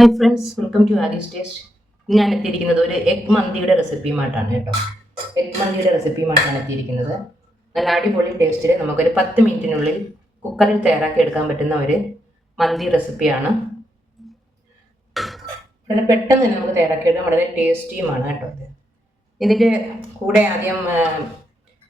Hi friends welcome to Aggie's taste ഞാൻ എത്തിയിരിക്കുന്നത് ഒരു എഗ് മന്തിയുടെ റെസിപ്പിയുമായിട്ടാണ് കേട്ടോ. എഗ് മന്തിയുടെ റെസിപ്പിയുമായിട്ടാണ് എത്തിയിരിക്കുന്നത്. നല്ല അടിപൊളി ടേസ്റ്റിൽ നമുക്കൊരു പത്ത് മിനിറ്റിനുള്ളിൽ കുക്കറിൽ തയ്യാറാക്കി എടുക്കാൻ പറ്റുന്ന ഒരു മന്തി റെസിപ്പിയാണ് വളരെ പെട്ടെന്ന് തന്നെ നമുക്ക് തയ്യാറാക്കിയെടുക്കാൻ വളരെ ടേസ്റ്റിയുമാണ് കേട്ടോ ഇത്. ഇതിന്റെ കൂടെ ആദ്യം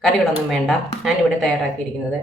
കറികളൊന്നും വേണ്ട. ഞാനിവിടെ തയ്യാറാക്കിയിരിക്കുന്നത്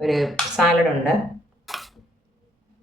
ഒരു സാലഡുണ്ട്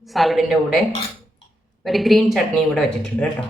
സാലഡിന്റെ കൂടെ ഒരു ഗ്രീൻ ചട്നിയും കൂടെ വെച്ചിട്ടുണ്ട് കേട്ടോ.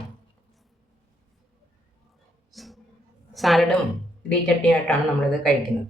സാലഡും ഗ്രീൻ ചട്നിയായിട്ടാണ് നമ്മളിത് കഴിക്കുന്നത്.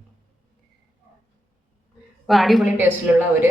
അപ്പോൾ അടിപൊളി ടേസ്റ്റിലുള്ള ഒരു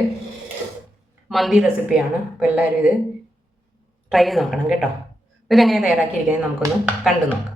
മന്തി റെസിപ്പിയാണ്. അപ്പോൾ എല്ലാവരും ഇത് ട്രൈ ചെയ്ത് നോക്കണം കേട്ടോ. ഇതെങ്ങനെ തയ്യാറാക്കിയിരിക്കുന്നത് നമുക്കൊന്ന് കണ്ടു നോക്കാം.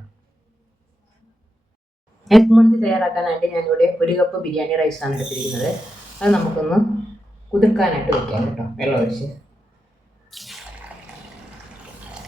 എഗ് മന്തി തയ്യാറാക്കാനായിട്ട് ഞാനിവിടെ ഒരു കപ്പ് ബിരിയാണി റൈസാണ് എടുത്തിരിക്കുന്നത്. അത് നമുക്കൊന്ന് കുതിർക്കാനായിട്ട് വെക്കാം കേട്ടോ. വെള്ളം ഒഴിച്ച്.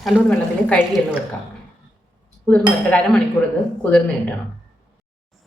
രണ്ടൂന്ന് വെള്ളത്തിൽ കഴുകി എന്ന് വെക്കാം. കുതിർന്ന് വെക്കാം അരമണിക്കൂർ ഇത് കുതിർന്ന് കിട്ടണം.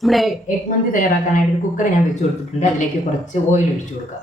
നമ്മുടെ എഗ് മന്തി തയ്യാറാക്കാനായിട്ട് ഒരു കുക്കർ ഞാൻ വെച്ച് കൊടുത്തിട്ടുണ്ട്. അതിലേക്ക് കുറച്ച് ഓയിൽ ഒഴിച്ചു കൊടുക്കാം.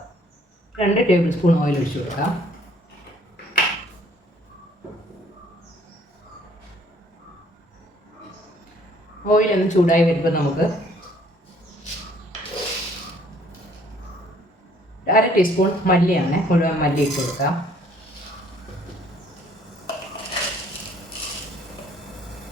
രണ്ട് ടേബിൾ സ്പൂൺ ഓയിൽ ഒഴിച്ചു കൊടുക്കാം. ഓയിൽ ഒന്ന് ചൂടായി വരുമ്പോൾ നമുക്ക് അര ടീസ്പൂൺ മല്ലിയാണ്. മുഴുവൻ മല്ലി ഇട്ട് കൊടുക്കാം.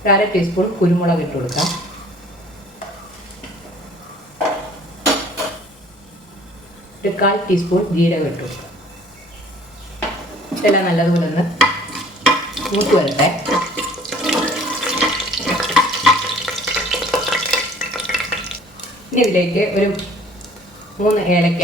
ഒരു അര ടീസ്പൂൺ കുരുമുളക് ഇട്ട് കൊടുക്കാം. ഒരു കാൽ ടീസ്പൂൺ ജീരകം ഇട്ട് കൊടുക്കാം. ഇതെല്ലാം നല്ലതുപോലെ ഒന്ന് മൂത്ത് വരട്ടെ. ഇനി ഇതിലേക്ക് ഒരു മൂന്ന് ഏലക്ക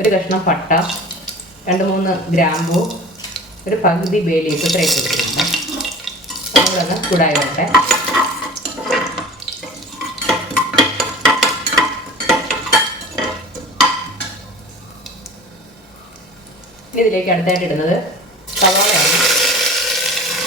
ഒരു കഷ്ണം പട്ട രണ്ട് മൂന്ന് ഗ്രാമ്പു ഒരു പകുതി ബേലീഫ് ഇത്ര ഇട്ട് കൊടുത്തിട്ടുണ്ട് നമ്മളൊന്ന് ചൂടായി വരട്ടെ ഇതിലേക്ക് അടുത്തായിട്ട് ഇടുന്നത് സവാളയാണ്.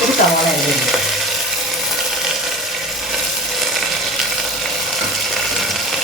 ഒരു സവാള അരിഞ്ഞിട്ടുണ്ട്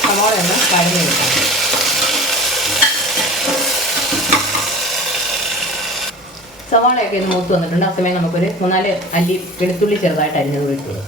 സവാള ഒന്ന് കടന്നു കിട്ടാം സവാളയൊക്കെ ഇത് മൂത്ത് വന്നിട്ടുണ്ട്. ആ സമയം നമുക്കൊരു മൂന്നാൽ അല്ലി വെളുത്തുള്ളി ചെറുതായിട്ട് അരിഞ്ഞത് കൊടുക്കാം.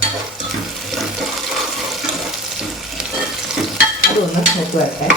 അതൊന്ന് മൂത്ത് വരട്ടെ.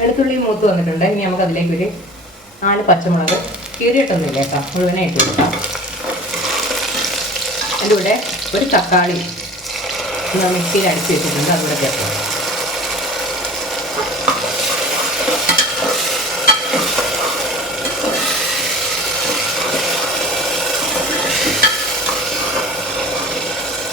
വെളുത്തുള്ളി മൂത്ത് വന്നിട്ടുണ്ട്. ഇനി നമുക്ക് അതിലേക്ക് ഒരു നാല് പച്ചമുളക് കീറിയിട്ടൊന്നുമില്ല കേട്ടോ. മുഴുവനായിട്ട് കൊടുക്കാം. അതിന്റെ കൂടെ ഒരു തക്കാളി മിക്സിയിൽ അടിച്ച് വെച്ചിട്ടുണ്ട്. അതുകൂടെ ചേർക്കാം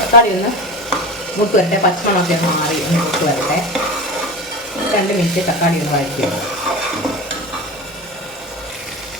തക്കാളി ഒന്ന് മൂത്ത് വരട്ടെ പച്ചമണമൊക്കെ ഒന്ന് മാറി ഒന്ന് മൂത്ത് വരട്ടെ. രണ്ട് മിനിറ്റ് തക്കാളി ഒന്ന് വഴറ്റി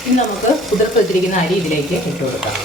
ഇനി നമുക്ക് കുതിർത്ത് വെച്ചിരിക്കുന്ന അരി ഇതിലേക്ക് ഇട്ട് കൊടുക്കാം.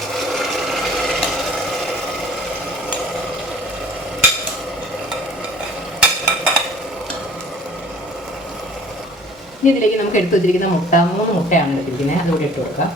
ഇനി ഇതിലേക്ക് നമുക്ക് എടുത്തു വെച്ചിരിക്കുന്ന മുട്ട മൂന്ന് മുട്ടയാണ് എടുത്തിരിക്കുന്നത്. അതുകൂടി ഇട്ട് കൊടുക്കാം.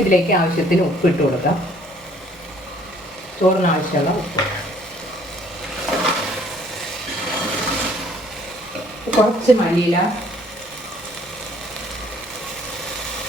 ഇതിലേക്ക് ആവശ്യത്തിന് ഉപ്പ് ഇട്ട് കൊടുക്കാം ചോറിന് ആവശ്യമുള്ള ഉപ്പ് കുറച്ച് മല്ലിയില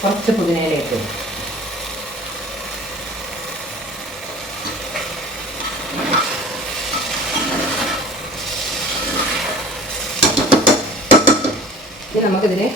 കുറച്ച് പുതിനയില ഇട്ട് കൊടുക്കാം. ഇനി നമുക്കിതിന്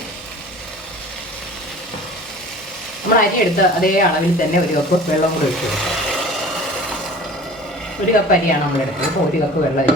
നമ്മൾ അരി എടുത്ത അതേ അളവിൽ തന്നെ ഒരു കപ്പ് വെള്ളം കൂടി ഒഴിച്ചു കൊടുക്കാം. ഒരു കപ്പ് അരിയാണ് നമ്മൾ എടുത്തത്. അപ്പോൾ ഒരു കപ്പ് വെള്ളം അരി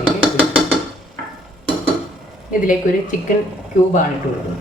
ഇതിലേക്ക് ഒരു ചിക്കൻ ക്യൂബാണ് ഇട്ട് കൊടുക്കുന്നത്.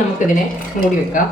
നമുക്കിതിനെ മൂടി വെക്കാം.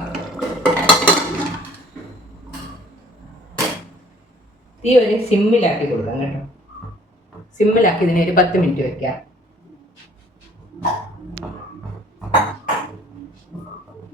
തീ ഒരു സിമ്മിലാക്കി കൊടുക്കാം കേട്ടോ. സിമ്മിലാക്കി ഇതിനെ ഒരു പത്ത് മിനിറ്റ് വെക്കാം.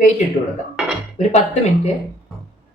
വെയിറ്റ് ഇട്ട് കൊടുക്കാം. ഒരു പത്ത് മിനിറ്റ്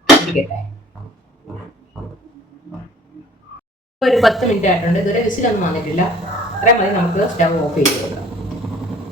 ഇരിക്കട്ടെ. ഒരു പത്ത് മിനിറ്റ് ആയിട്ടുണ്ട്. ഇതുവരെ വിസിലൊന്നും വന്നിട്ടില്ല. അത്രയും മതി നമുക്ക് സ്റ്റവ് ഓഫ് ചെയ്ത് കൊടുക്കാം.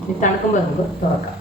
ഇത് തണുക്കുമ്പോൾ നമുക്ക് തുറക്കാം.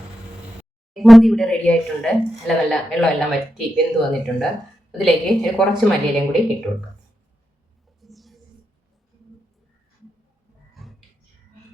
മന്തി ഇവിടെ റെഡി ആയിട്ടുണ്ട്. നല്ല നല്ല വെള്ളമെല്ലാം വറ്റി വെന്ത് വന്നിട്ടുണ്ട്. അതിലേക്ക് കുറച്ച് മല്ലിയിലയും കൂടി ഇട്ട് കൊടുക്കാം.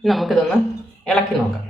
നമുക്കിതൊന്ന് ഇളക്കി നോക്കാം.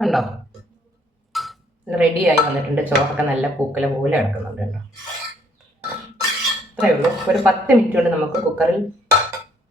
കണ്ടോ? റെഡിയായി വന്നിട്ടുണ്ട്. ചോറൊക്കെ നല്ല പൂക്കല പോലെ കിടക്കുന്നുണ്ട് കേട്ടോ. അത്രയേ ഉള്ളൂ. ഒരു പത്ത് മിനിറ്റ് കൊണ്ട് നമുക്ക് കുക്കറിൽ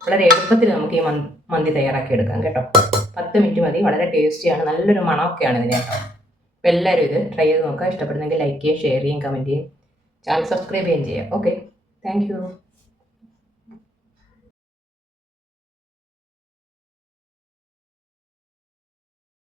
വളരെ എളുപ്പത്തിൽ നമുക്ക് ഈ മന്തി തയ്യാറാക്കി എടുക്കാം കേട്ടോ. പത്ത് മിനിറ്റ് മതി. വളരെ ടേസ്റ്റിയാണ് നല്ലൊരു മണമൊക്കെയാണ് ഇതിന് കേട്ടോ അപ്പോൾ എല്ലാവരും ഇത് ട്രൈ ചെയ്ത് നോക്കുക. ഇഷ്ടപ്പെടുന്നെങ്കിൽ ലൈക്ക് ചെയ്യുക ഷെയർ ചെയ്യുകയും കമന്റ് ചെയ്യും ചാനൽ സബ്സ്ക്രൈബ് ചെയ്യുകയും ചെയ്യുക ഓക്കെ താങ്ക്